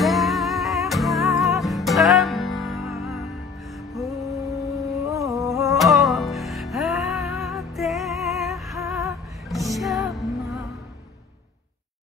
there.